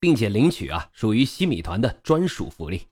并且领取啊，属于西米团的专属福利。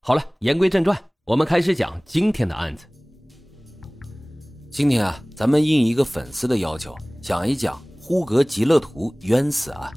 好了，言归正传，我们开始讲今天的案子。今天啊，咱们应一个粉丝的要求，讲一讲呼格吉勒图冤死案。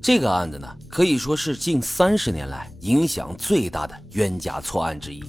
这个案子呢，可以说是近三十年来影响最大的冤假错案之一。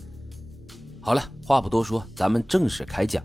好了，话不多说，咱们正式开讲。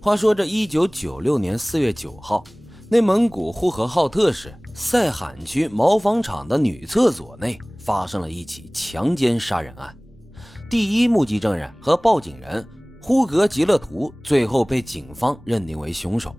话说这一九九六年四月九号，内蒙古呼和浩特市。赛罕区毛纺厂的女厕所内发生了一起强奸杀人案，第一目击证人和报警人呼格吉勒图最后被警方认定为凶手。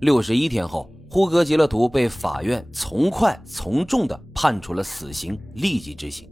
六十一天后，呼格吉勒图被法院从快从重的判处了死刑，立即执行。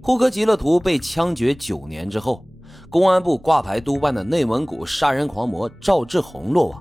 呼格吉勒图被枪决九年之后，公安部挂牌督办的内蒙古杀人狂魔赵志红落网，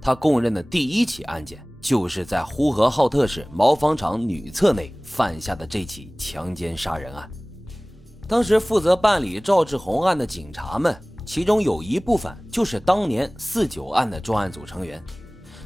他供认的第一起案件。就是在呼和浩特市毛纺厂女厕内犯下的这起强奸杀人案。当时负责办理赵志红案的警察们，其中有一部分就是当年四九案的专案组成员。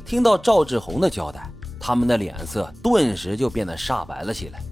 听到赵志红的交代，他们的脸色顿时就变得煞白了起来。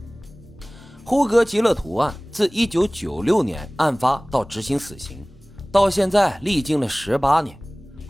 呼格吉勒图案自1996年案发到执行死刑，到现在历经了十八年。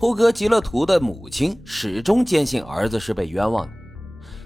呼格吉勒图的母亲始终坚信儿子是被冤枉的。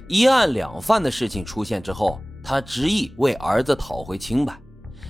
一案两犯的事情出现之后，他执意为儿子讨回清白。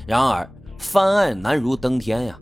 然而翻案难如登天呀！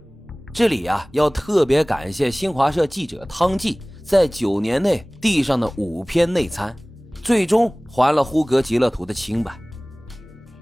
这里呀要特别感谢新华社记者汤季在九年内递上的五篇内参，最终还了呼格吉勒图的清白。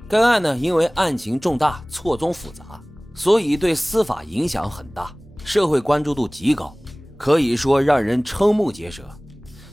该案呢，因为案情重大、错综复杂，所以对司法影响很大，社会关注度极高。可以说让人瞠目结舌。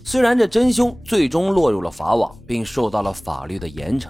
虽然这真凶最终落入了法网，并受到了法律的严惩，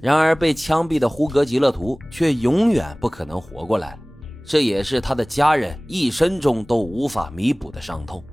然而被枪毙的胡格吉勒图却永远不可能活过来。这也是他的家人一生中都无法弥补的伤痛。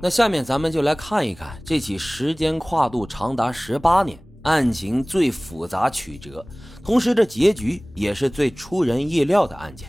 那下面咱们就来看一看这起时间跨度长达十八年、案情最复杂曲折，同时这结局也是最出人意料的案件。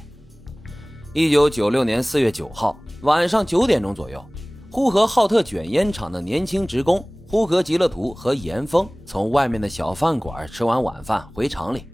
一九九六年四月九号。晚上九点钟左右，呼和浩特卷烟厂的年轻职工呼格吉勒图和严峰从外面的小饭馆吃完晚饭回厂里。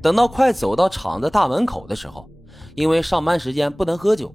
等到快走到厂子大门口的时候，因为上班时间不能喝酒，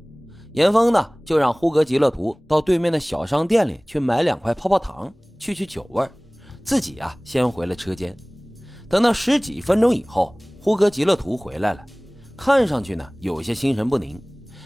严峰呢就让呼格吉勒图到对面的小商店里去买两块泡泡糖去去酒味自己啊先回了车间。等到十几分钟以后，呼格吉勒图回来了，看上去呢有些心神不宁。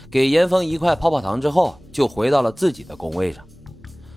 给严峰一块泡泡糖之后，就回到了自己的工位上。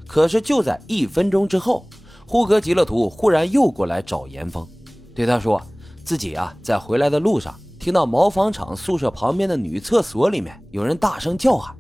可是就在一分钟之后，呼格吉勒图忽然又过来找严峰，对他说自己啊在回来的路上听到毛纺厂宿舍旁边的女厕所里面有人大声叫喊，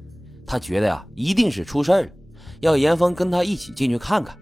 他觉得呀一定是出事了，要严峰跟他一起进去看看。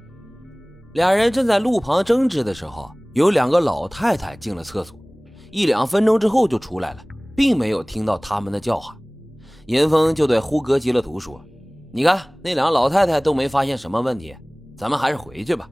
俩人正在路旁争执的时候，有两个老太太进了厕所，一两分钟之后就出来了，并没有听到他们的叫喊。严峰就对呼格吉勒图说：“你看，那两个老太太都没发现什么问题，咱们还是回去吧。”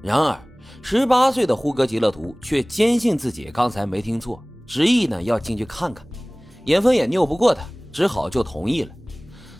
然而，十八岁的呼格吉勒图却坚信自己刚才没听错，执意呢要进去看看。严峰也拗不过他，只好就同意了。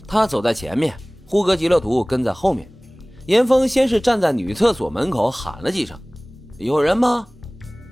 他走在前面，呼格吉勒图跟在后面。严峰先是站在女厕所门口喊了几声：“有人吗？”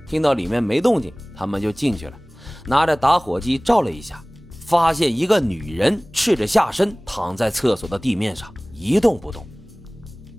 听到里面没动静，他们就进去了，拿着打火机照了一下。发现一个女人赤着下身躺在厕所的地面上一动不动，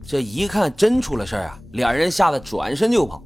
这一看真出了事儿啊！两人吓得转身就跑。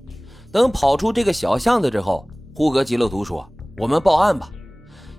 等跑出这个小巷子之后，呼格吉勒图说：“我们报案吧。”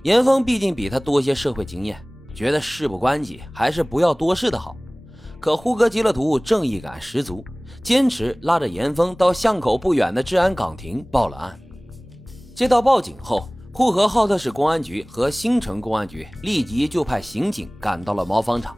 严峰毕竟比他多些社会经验，觉得事不关己，还是不要多事的好。可呼格吉勒图正义感十足，坚持拉着严峰到巷口不远的治安岗亭报了案。接到报警后。呼和浩特市公安局和新城公安局立即就派刑警赶到了毛纺厂，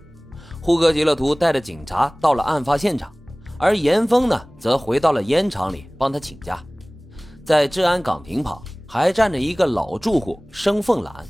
呼格吉勒图带着警察到了案发现场，而严峰呢，则回到了烟厂里帮他请假。在治安岗亭旁，还站着一个老住户生凤兰，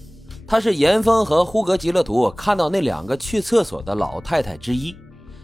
他是严峰和呼格吉勒图看到那两个去厕所的老太太之一。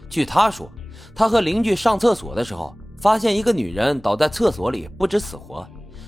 据他说，他和邻居上厕所的时候，发现一个女人倒在厕所里不知死活，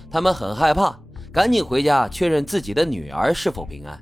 他们很害怕，赶紧回家确认自己的女儿是否平安。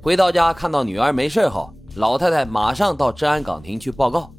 回到家看到女儿没事后，老太太马上到治安岗亭去报告。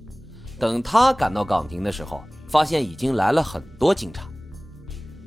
等他赶到岗亭的时候，发现已经来了很多警察。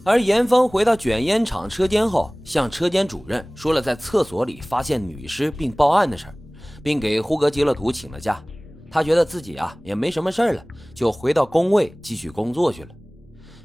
而严峰回到卷烟厂车间后，向车间主任说了在厕所里发现女尸并报案的事并给呼格吉勒图请了假。他觉得自己啊也没什么事了，就回到工位继续工作去了。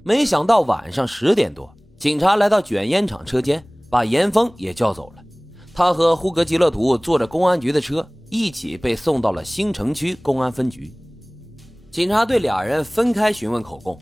没想到晚上十点多，警察来到卷烟厂车间，把严峰也叫走了。他和呼格吉勒图坐着公安局的车，一起被送到了新城区公安分局。警察对俩人分开询问口供。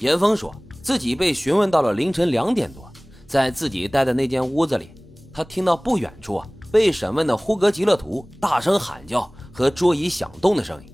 严峰说。自己被询问到了凌晨两点多，在自己待的那间屋子里，他听到不远处啊被审问的呼格吉勒图大声喊叫和桌椅响动的声音。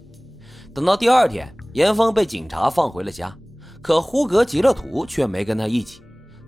等到第二天，严峰被警察放回了家，可呼格吉勒图却没跟他一起。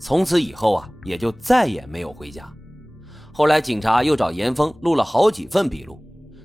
从此以后啊，也就再也没有回家。后来警察又找严峰录了好几份笔录，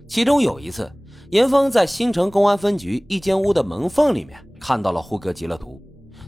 其中有一次，严峰在新城公安分局一间屋的门缝里面看到了呼格吉勒图。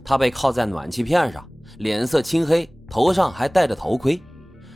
他被靠在暖气片上，脸色青黑，头上还戴着头盔，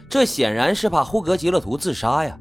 这显然是怕呼格吉勒图自杀呀。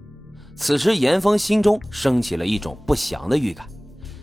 此时，严峰心中升起了一种不祥的预感，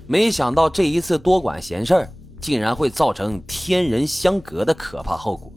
没想到这一次多管闲事儿，竟然会造成天人相隔的可怕后果。